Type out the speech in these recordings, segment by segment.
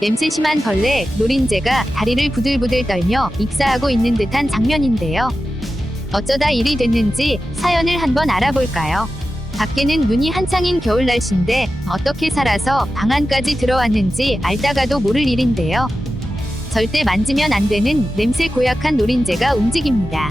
냄새 심한 벌레, 노린재가 다리를 부들부들 떨며 익사하고 있는 듯한 장면인데요. 어쩌다 일이 됐는지 사연을 한번 알아볼까요? 밖에는 눈이 한창인 겨울 날씨인데 어떻게 살아서 방 안까지 들어왔는지 알다가도 모를 일인데요. 절대 만지면 안 되는 냄새 고약한 노린재가 움직입니다.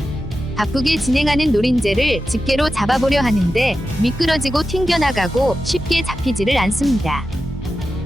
바쁘게 진행하는 노린재를 집게로 잡아보려 하는데 미끄러지고 튕겨나가고 쉽게 잡히지를 않습니다.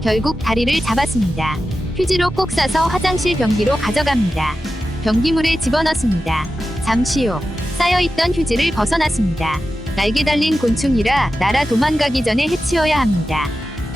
결국 다리를 잡았습니다. 휴지로 꼭 싸서 화장실 변기로 가져갑니다. 변기물에 집어넣습니다. 잠시 후 쌓여있던 휴지를 벗어났습니다. 날개 달린 곤충이라 날아 도망가기 전에 해치워야 합니다.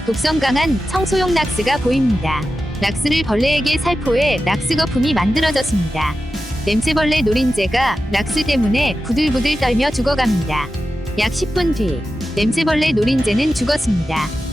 독성 강한 청소용 락스가 보입니다. 락스를 벌레에게 살포해 락스 거품이 만들어졌습니다. 냄새벌레 노린재가 락스 때문에 부들부들 떨며 죽어갑니다. 약 10분 뒤, 냄새벌레 노린재는 죽었습니다.